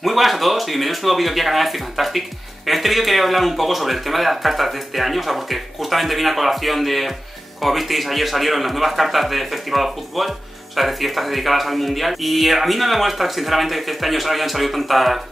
Muy buenas a todos y bienvenidos a un nuevo vídeo aquí a canal de Fantastic. En este vídeo quería hablar un poco sobre el tema de las cartas de este año, o sea, porque justamente viene a colación de, como visteis ayer salieron las nuevas cartas de Festival de Fútbol, o sea, es decir, estas dedicadas al Mundial. Y a mí no me molesta, sinceramente, que este año hayan salido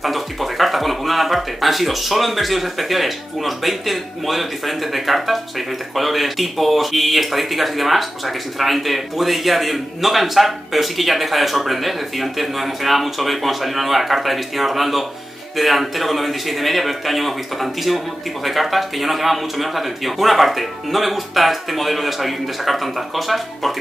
tantos tipos de cartas. Bueno, por una parte, han sido solo en versiones especiales unos 20 modelos diferentes de cartas, o sea, diferentes colores, tipos y estadísticas y demás. O sea, que sinceramente puede ya no cansar, pero sí que ya deja de sorprender. Es decir, antes nos emocionaba mucho ver cuando salió una nueva carta de Cristiano Ronaldo de delantero con 96 de media, pero este año hemos visto tantísimos tipos de cartas que ya nos llaman mucho menos la atención. Por una parte, no me gusta este modelo de, salir, de sacar tantas cosas, porque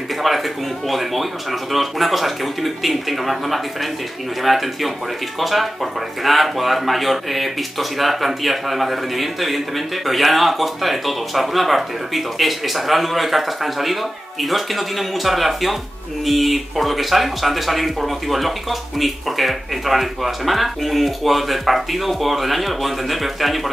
empieza a parecer como un juego de móvil. O sea, nosotros, una cosa es que Ultimate Team tenga unas normas diferentes y nos llame la atención por X cosas, por coleccionar, por dar mayor eh, vistosidad a las plantillas, además de rendimiento, evidentemente, pero ya no a costa de todo. O sea, por una parte, repito, es exagerar el número de cartas que han salido, y dos que no tienen mucha relación ni por lo que salen, o sea, antes salen por motivos lógicos, un porque entraban en el equipo de la semana, un jugador del partido, un jugador del año, lo puedo entender, pero este año, por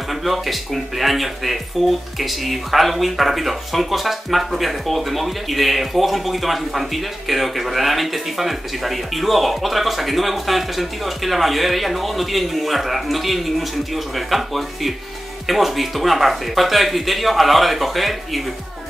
ejemplo, que si cumpleaños de foot, que si Halloween, pero repito, son cosas más propias de juegos de móviles y de juegos un poquito más infantiles que de lo que verdaderamente FIFA necesitaría. Y luego, otra cosa que no me gusta en este sentido es que la mayoría de ellas luego no tienen, ninguna, no tienen ningún sentido sobre el campo, es decir, hemos visto, por una parte, falta de criterio a la hora de coger y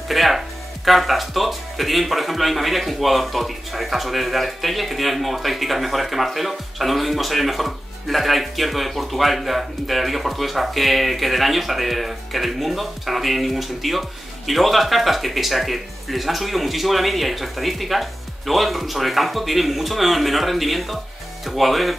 crear cartas TOTS que tienen, por ejemplo, la misma media que un jugador TOTI. O sea, el caso de, Alex Telles, que tiene las mismas estadísticas mejores que Marcelo. O sea, no es lo mismo ser el mejor lateral izquierdo de Portugal, de, la, liga portuguesa, que, del año, o sea, que del mundo. O sea, no tiene ningún sentido. Y luego otras cartas que, pese a que les han subido muchísimo la media y las estadísticas, luego sobre el campo tienen mucho menor, menor rendimiento que jugadores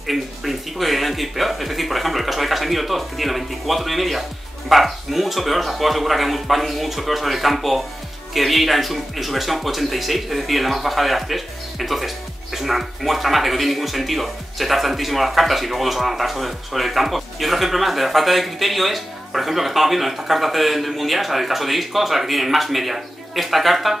en principio que deberían que ir peor. Es decir, por ejemplo, el caso de Casemiro TOTS, que tiene 24 de media, va mucho peor, o sea, puedo asegurar que van mucho peor sobre el campo que Vieira en su, en su versión 86, es decir, en la más baja de las tres. Entonces, es una muestra más de que no tiene ningún sentido setar tantísimo las cartas y luego no se van a notar sobre, sobre, el campo. Y otro ejemplo más de la falta de criterio es, por ejemplo, que estamos viendo en estas cartas del, Mundial, o sea, en el caso de Isco, o sea, que tiene más media esta carta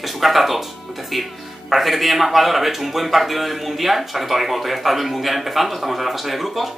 que su carta TOTS. Es decir, parece que tiene más valor haber hecho un buen partido en el Mundial, o sea, que todavía, cuando todavía está el Mundial empezando, estamos en la fase de grupos,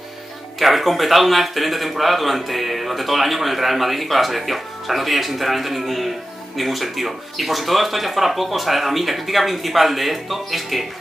que haber completado una excelente temporada durante, durante todo el año con el Real Madrid y con la selección. O sea, no tiene sinceramente ningún, ningún sentido. Y por si todo esto ya fuera poco, o sea, a mí la crítica principal de esto es que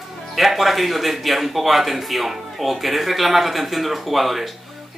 por ha querido desviar un poco la atención o querer reclamar la atención de los jugadores,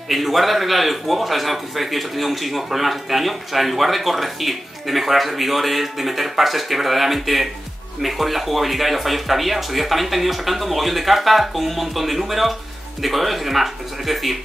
en lugar de arreglar el juego, o sea, sabemos que FIFA 18 ha tenido muchísimos problemas este año, o sea, en lugar de corregir, de mejorar servidores, de meter parches que verdaderamente mejoren la jugabilidad y los fallos que había, o sea, directamente han ido sacando un mogollón de cartas con un montón de números, de colores y demás. Es decir,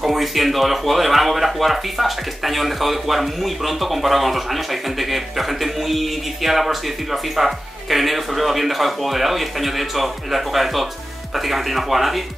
como diciendo, los jugadores van a volver a jugar a FIFA, o sea que este año han dejado de jugar muy pronto comparado con otros años. Hay gente que, pero gente muy viciada, por así decirlo, a FIFA, que en enero y febrero habían dejado el juego de lado y este año, de hecho, en la época de TOTS, prácticamente ya no juega nadie.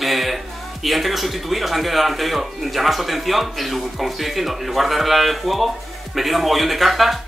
Eh, y han querido sustituir, o sea, han querido, llamar su atención, como estoy diciendo, en lugar de arreglar el juego, metiendo un mogollón de cartas.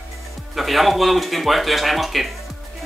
Los que llevamos jugando mucho tiempo a esto ya sabemos que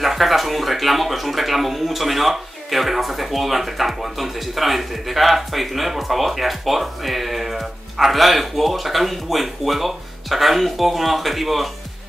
las cartas son un reclamo, pero es un reclamo mucho menor que lo que nos ofrece juego durante el campo. Entonces, sinceramente, de cara a FIFA 19, por favor, por eh, arreglar el juego, sacar un buen juego, sacar un juego con unos objetivos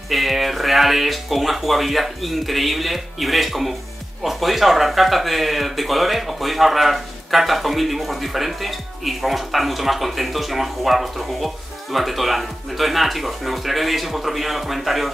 eh, reales, con una jugabilidad increíble y veréis como os podéis ahorrar cartas de, colores, os podéis ahorrar cartas con mil dibujos diferentes y vamos a estar mucho más contentos y vamos a jugar vuestro juego durante todo el año. Entonces nada chicos, me gustaría que me dieseis vuestra opinión en los comentarios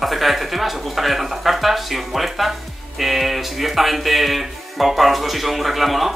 acerca de este tema, si os gusta que haya tantas cartas, si os molesta, eh, si directamente para nosotros si son un reclamo o no,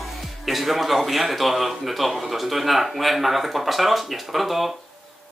y así vemos las opiniones de todos, de todos vosotros. Entonces nada, una vez más gracias por pasaros y hasta pronto.